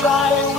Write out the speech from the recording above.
flying